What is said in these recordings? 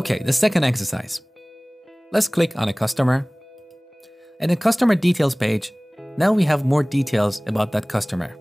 Okay, the second exercise. Let's click on a customer. In the customer details page, now we have more details about that customer.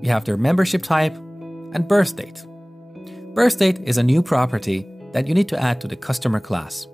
We have their membership type and birth date. Birth date is a new property that you need to add to the customer class.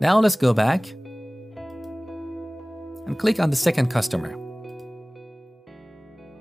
Now let's go back and click on the second customer.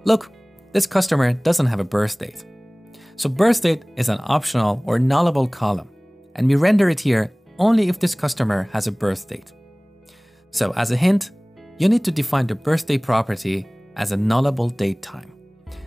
Look, this customer doesn't have a birth date. So birth date is an optional or nullable column, and we render it here only if this customer has a birth date. So as a hint, you need to define the birthday property as a nullable date time,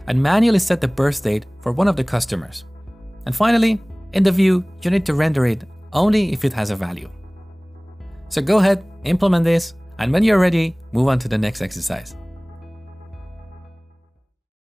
and manually set the birth date for one of the customers. And finally, in the view, you need to render it only if it has a value. So go ahead, implement this, and when you're ready, move on to the next exercise.